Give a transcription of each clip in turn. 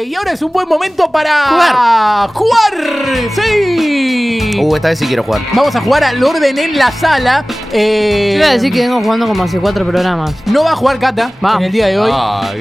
Eh, y ahora es un buen momento para jugar. ¡Sí! Uh, esta vez sí quiero jugar. Vamos a jugar al orden en la sala. Eh, Yo iba a decir que vengo jugando como hace cuatro programas. No va a jugar Cata Va. en el día de hoy. Ah, qué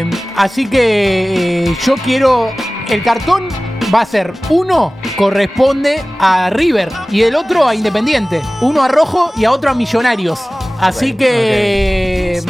Eh, así que eh, yo quiero. El cartón va a ser uno corresponde a River y el otro a Independiente. Uno a Rojo y a otro a Millonarios. Así que.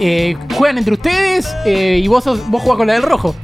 Eh, juegan entre ustedes eh, y vos, sos- vos jugás con la del Rojo.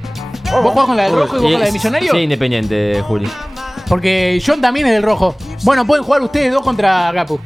¿Vos jugás con la del Rojo y vos con la de Millonarios? Sí, independiente, Juli. Porque John también es del rojo. Bueno, pueden jugar ustedes dos contra Gapu.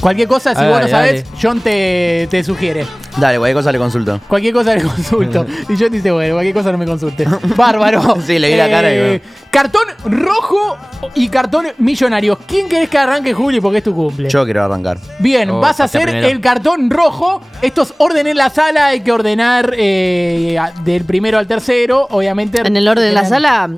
Cualquier cosa, si vos no dale, sabés. John te, te sugiere. Dale, cualquier cosa le consulto. Cualquier cosa le consulto. y John dice, bueno, cualquier cosa no me consulte. Bárbaro. Eh, Sí, le vi la cara y Cartón rojo y cartón millonario. ¿Quién querés que arranque, Juli? Porque es tu cumple. Yo quiero arrancar. Bien, Oh, vas a hacer primero. el cartón rojo. Esto es orden en la sala. Hay que ordenar eh, a- del primero al tercero. Obviamente. En el orden de la sala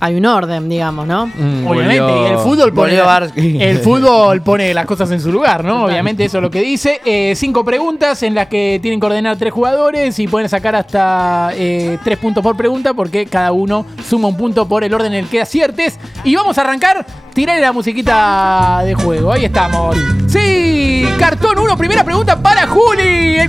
hay un orden, digamos, ¿no? Mm, Obviamente, volvió- y el fútbol pone, volvió Barsky. el fútbol pone las cosas en su lugar, ¿no? Obviamente eso es lo que dice. Eh, cinco preguntas en las que tienen que ordenar tres jugadores y pueden sacar hasta eh, tres puntos por pregunta porque cada uno suma un punto por el orden en el que aciertes. Y vamos a arrancar. Tirarle la musiquita de juego. Ahí estamos. Sí, cartón 1, primera pregunta para Juli, el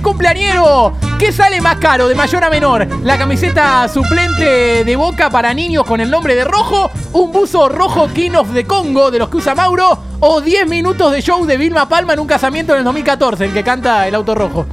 cumpleañero. ¿Qué sale más caro, de mayor a menor? ¿La camiseta suplente de boca para niños con el nombre de rojo? ¿Un buzo rojo King of the Congo de los que usa Mauro? ¿O 10 minutos de show de Vilma Palma en un casamiento en el 2014, el que canta el auto rojo?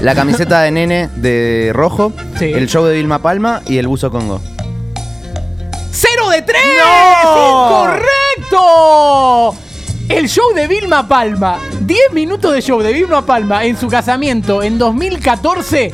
La camiseta de nene de rojo, Sí. el show de Vilma Palma y el buzo Congo. ¡Cero de tres! ¡No! ¡Incorrecto! El show de Vilma Palma. 10 minutos de show de Vilma Palma en su casamiento en 2014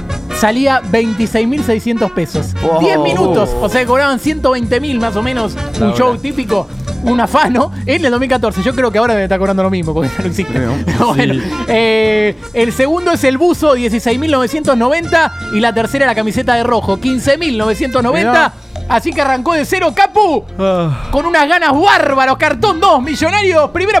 salía 26.600 pesos. Wow. 10 minutos. O sea, cobraban 120.000 más o menos. La un show típico. Un afano en el 2014. Yo creo que ahora debe estar cobrando lo mismo porque ya no existe. Sí, ¿no? Pero bueno, eh, el segundo es el buzo, 16.990. Y la tercera, la camiseta de rojo, 15.990. Mirá. Así que arrancó de cero, Capu. Ah. Con unas ganas bárbaros. Cartón 2, millonarios. Primera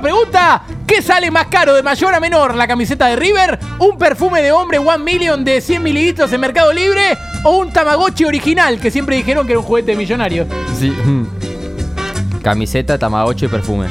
pregunta. ¿Qué sale más caro de mayor a menor? ¿La camiseta de River? ¿Un perfume de hombre One Million de 100 mililitros en Mercado Libre? ¿O un Tamagotchi original que siempre dijeron que era un juguete de millonario? Sí. Camiseta, tamagotchi y perfume.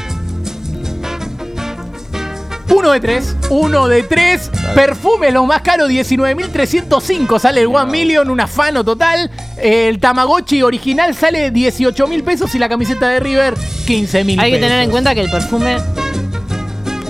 Uno de tres, uno de tres. Perfume, lo más caro, 19.305. Sale el One Million, un afano total. El Tamagotchi original sale 18 mil pesos y la camiseta de River, 15 mil Hay que tener en cuenta que el perfume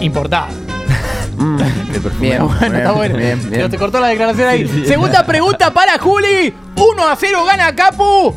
Importada. Mm, el perfume. Bien, bueno, está bueno. Bien, Pero te cortó la declaración ahí. Segunda pregunta para Juli. 1 a 0 gana Capu.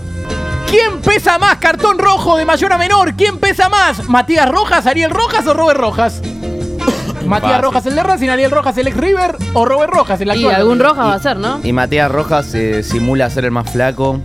¿Quién pesa más? Cartón rojo de mayor a menor. ¿Quién pesa más? ¿Matías Rojas, Ariel Rojas o Robert Rojas? Matías Fácil. Rojas el de Racing, Ariel Rojas el ex River o Robert Rojas el y actual. algún roja va a ser, ¿no? Y Matías Rojas eh, simula ser el más flaco.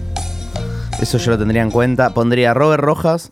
Eso yo lo tendría en cuenta. Pondría Robert Rojas,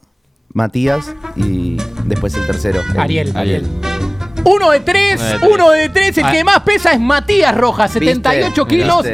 Matías y después el tercero. el- Ariel. Ariel. Tres, Uno de tres. uno de tres. El Ah. que más pesa es Matías Rojas, 78 ¿Viste? kilos.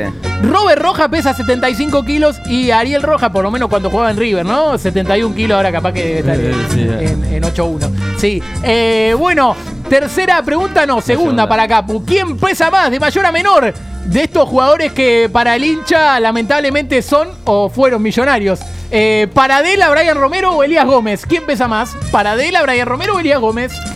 Robert Rojas pesa 75 kilos. Y Ariel Rojas, por lo menos cuando jugaba en River, ¿no? 71 kilos, ahora capaz que debe estar en, en- en 8-1. Sí. Eh, bueno, tercera pregunta, no, segunda. para Capu. ¿Quién pesa más, de mayor a menor? De estos jugadores que para el hincha lamentablemente son o fueron millonarios. Eh, ¿Paradela, Brian Romero o Elías Gómez? ¿Quién pesa más? ¿Paradela, Brian Romero o Elías Gómez?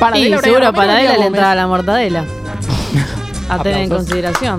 Paradela, Brian seguro Romero o para él Elías le entraba la mortadela. A tener en consideración.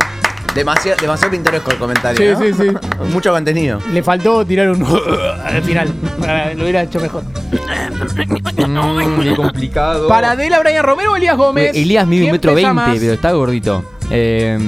Demasiado, demasiado pintoresco el comentario. Sí, ¿no? sí, sí. Mucho contenido. Le faltó tirar un al final. Para- Lo hubiera hecho mejor. Mm, qué complicado. ¿Paradela, Brian Romero o Elías Gómez? Elías mide un ¿Quién metro veinte, pero está gordito. Eh,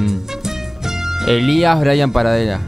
Elías Brian Paradela.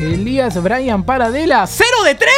Elías, Brian, Paradela. ¡Cero de tres!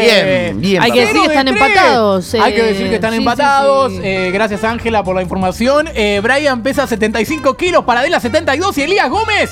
Bien, bien. Hay que decir que están tres. empatados, eh, Hay que decir que están sí, sí, empatados. sí. Eh, gracias, Ángela, por la información. Eh, Brian pesa 75 kilos, Paradela 72 y Elías Gómez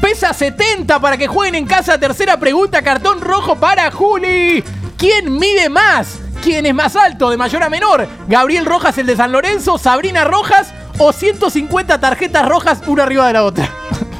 pesa 70 para que jueguen en casa. Tercera pregunta, cartón rojo para Juli. ¿Quién mide más? ¿Quién es más alto, de mayor a menor? ¿Gabriel Rojas, el de San Lorenzo? ¿Sabrina Rojas? ¿O 150 tarjetas rojas una arriba de la otra?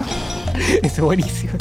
Eso es buenísimo.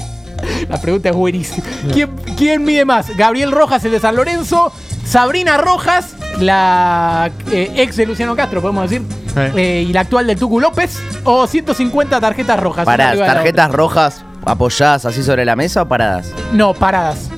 La pregunta es buenísima. ¿Quién, quién mide más? ¿Gabriel Rojas, el de San Lorenzo? ¿Sabrina Rojas, la eh, ex de Luciano Castro, podemos decir? Sí. Eh, y la actual del Tucu López? ¿O 150 tarjetas rojas? una Para arriba de la tarjetas rojas, apoyadas así sobre la mesa o paradas? No, paradas.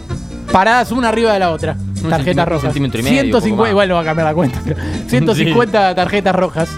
Paradas una arriba de la otra. Un Tarjetas un rojas. centímetro y medio, 150, poco más. igual no va a cambiar la cuenta, pero 150 tarjetas rojas.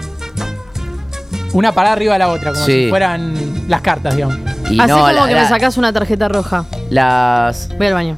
Una parada arriba de la otra, como Sí. si fueran las cartas, digamos. Y Así no, como la- que la- me sacás una tarjeta roja. las. Voy al baño.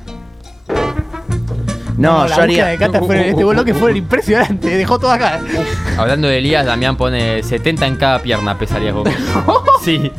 No, la yo búsqueda haría. de Cata fue, este bloque fue impresionante, dejó todo acá. Hablando de Elías, Damián pone 70 en cada pierna, pesarías vos. sí.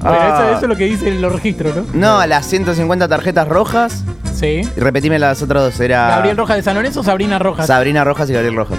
Bueno, Ah. eso, eso es lo que dicen los registros, ¿no? No, las 150 tarjetas rojas. Sí. Y repetime las otras dos. Era. Gabriel Rojas de San Lorenzo o Sabrina Rojas. Sabrina Rojas y Gabriel Rojas.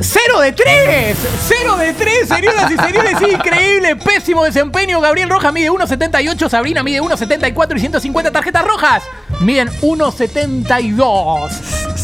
¡Cero de tres! ¡Cero de tres, señoras y señores! Increíble, pésimo desempeño. Gabriel Rojas mide 1,78, Sabrina mide 1,74 y 150 tarjetas rojas. Miden 1,72.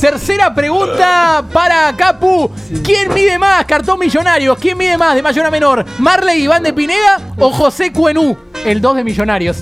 Tercera pregunta para Capu. ¿Quién mide más? Cartón Millonarios. ¿Quién mide más de mayor a menor? ¿Marley Iván de Pineda o José Cuenú? El 2 de Millonarios.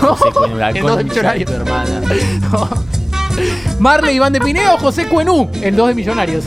José Cuenú, El 2 de Millonarios. ¿Marley Iván de Pineda o José Cuenú? El 2 de Millonarios.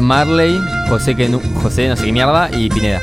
Marley, José, que José no sé qué mierda y Pineda.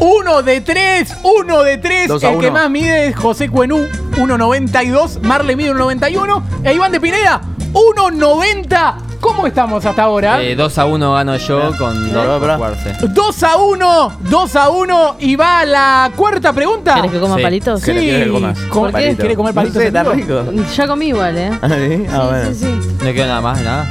Uno de tres, uno de tres. Dos a El que uno. más mide es José Cuenú, 1.92. Marle mide 1.91. E Iván de Pineda, 1.90. ¿Cómo estamos hasta ahora? Eh, 2 a 1 gano yo con Pará, 2 por pará. jugarse. 2 a 1, 2 a 1. Y va a la cuarta pregunta. ¿Quieres que coma Sí. palitos? ¿Qué le quieres que comas? ¿Cómo- Palito. ¿Quiere comer palitos? No sé, en está vivo? rico. Ya comí igual, ¿eh? Ah, ¿sí? Ah, bueno. Sí, sí, sí. No quedó nada más, nada.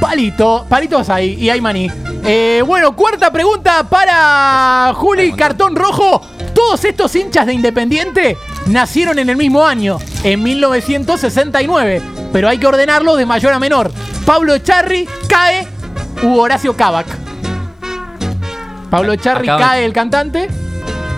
Palito, palitos ahí y hay maní. Eh, bueno, cuarta pregunta para Juli Cartón Rojo. Todos estos hinchas de Independiente nacieron en el mismo año, en 1969, pero hay que ordenarlos de mayor a menor. Pablo Echarri cae u Horacio Cavac. Pablo Echarri Acá- cae el cantante,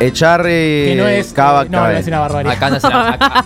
Echarri. que no es. Cava, no, no es una barbaridad. Acá no se la- acá-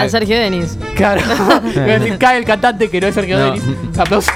Ay. Sergio Denis. Claro. Iba a decir, cae el cantante que no es Sergio No. Denis. Aplausos.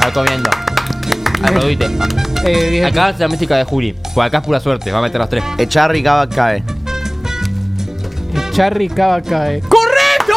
Acá comiendo. Aplaudite. Eh, bien. Acá es la mística de Juli. Pues acá es pura suerte. Va a meter los tres. Echarri, Cava, cae. Charry Cava cae. ¡Correcto!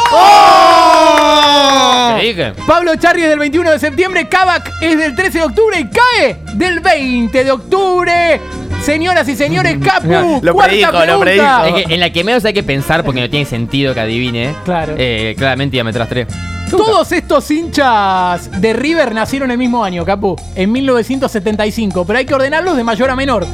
Te dije. Pablo Charri es del 21 de septiembre, Kavak es del 13 de octubre y cae del 20 de octubre. Señoras y señores, Capu, Lo cuarta predijo, lo pregunta. predijo. Es que en la que menos hay que pensar porque no tiene sentido que adivine. Claro. Eh, claramente iba a meter las tres. Todos estos hinchas de River nacieron el mismo año, Capu, en 1975, pero hay que ordenarlos de mayor a menor.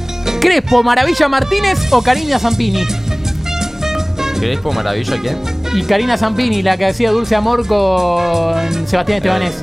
Crespo, Maravilla Martínez o Karina Zampini. ¿Querés por maravilla qué? Y Karina Zampini, la que hacía Dulce Amor con Sebastián Estebanés.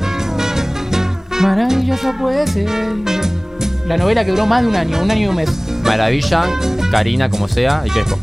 Maravilloso puede ser. La novela que duró más de un año, un año y un mes. Maravilla, Karina, como sea, y Crespo.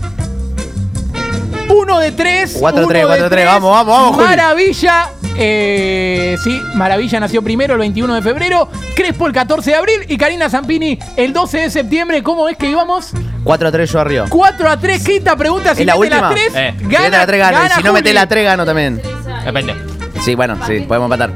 Uno de tres. Cuatro, uno tres, de cuatro, tres. tres. Vamos, vamos, vamos, Juli. Maravilla. eh, sí, Maravilla nació primero el 21 de febrero. Crespo el 14 de abril. Y Karina Zampini el 12 de septiembre. ¿Cómo es que íbamos? 4 a 3 yo arriba. 4 a 3. Quinta pregunta. Si ¿Es la mete última? las 3, Eh. Si mete la 3 gano. Y si no mete la 3 gano también. Depende. Sí, bueno, sí, podemos empatar.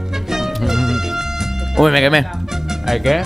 Uy, me quemé. ¿Hay qué?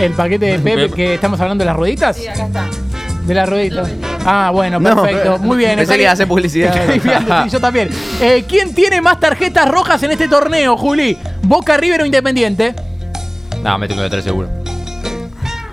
El paquete de Pepe que estamos hablando de las rueditas. Sí, acá está. De las rueditas. Ah, bueno, No, perfecto. Muy bien. pensé que iba a hacer publicidad. Sí, yo también. Eh, ¿Quién tiene más tarjetas rojas en este torneo, Juli? ¿Boca, River o Independiente? No, mete uno de tres seguro.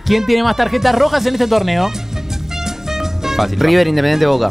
¿Quién tiene más tarjetas rojas en este torneo? Fácil. River Independiente Boca.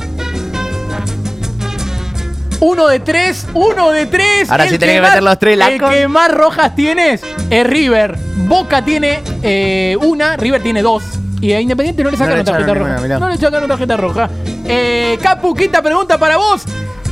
Uno de tres, uno de tres. Ahora El sí tenés que meter los tres, la El con- que más rojas tienes es River. Boca tiene eh, una, River tiene dos. Y a Independiente no le sacaron tarjeta roja. mirá. No le sacaron tarjeta roja. Eh, Capu, quinta pregunta para vos.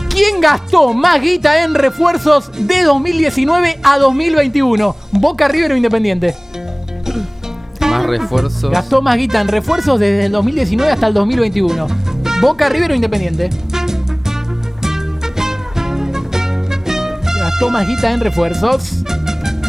¿Quién gastó más guita en refuerzos de 2019 a 2021? ¿Boca, River o Independiente? Más refuerzos. Gastó más guita en refuerzos desde el 2019 hasta el 2021. ¿Boca, River o Independiente? Gastó más guita en refuerzos.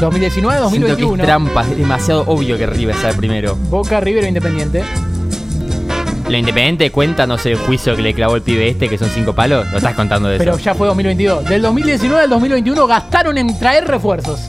2019 Siento que es 2021. trampa, es demasiado obvio que River sea el primero. Boca, River o Independiente. Lo independiente cuenta, no sé, el juicio que le clavó el pibe este, que son cinco palos. Lo estás contando de Pero eso. ya fue 2022. Del 2019 al 2021 gastaron en traer refuerzos.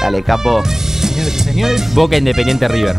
Dale, capo. Señores y señores. Boca Independiente River.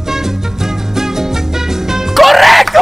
¡Correcto!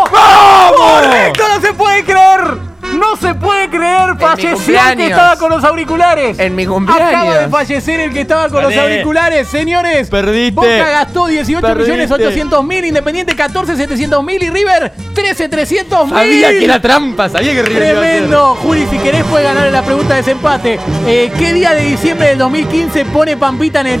¡Vamos! ¡Correcto! ¡No se puede creer! ¡No se puede creer! Falleció el que cumpleaños. estaba con los auriculares. En mi Acaba de cumpleaños. fallecer el que estaba con los auriculares, señores. Perdiste. Boca gastó 18 Perdiste. millones 800 mil, Independiente 14 700 mil y River 13 300 mil. Sabía que era trampa, sabía que River iba a hacer. Tremendo. Juli, si querés puedes ganar la pregunta de desempate. Eh, ¿Qué día de diciembre del 2015 pone Pampita en el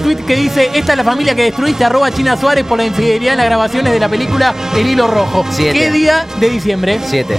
tweet que dice esta es la familia que destruiste arroba China Suárez por la infidelidad en las grabaciones de la película El Hilo Rojo? Siete. ¿Qué día de diciembre? 7.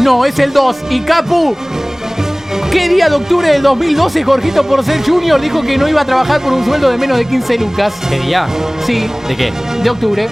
No, es el 2. Y Capu, ¿qué día de octubre del 2012 Jorgito Porcel Jr. dijo que no iba a trabajar por un sueldo de menos de 15 lucas? ¿Qué día? Sí, ¿De qué? de octubre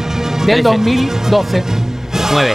del Trece. 2012. 9.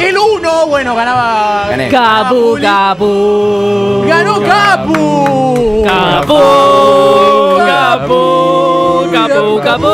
El 1, bueno, ganaba. Gané. Capu, capu. ¡Ganó Capu! Capu, capu, capu, capu.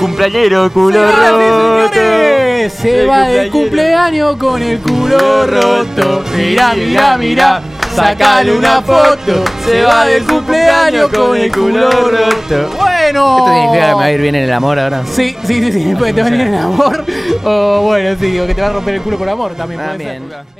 Cumpleañero, culo roto. Se va del cumpleañero. cumpleaños con el culo roto. Mira, mira, mira, sacale una foto. Se va del cumpleaños con el culo roto. Bueno. ¿Esto significa que me va a ir bien en el amor ahora? Sí, sí, sí, sí, puede te va a venir el amor. O bueno, sí, o que te va a romper el culo por amor también. puede También. ser.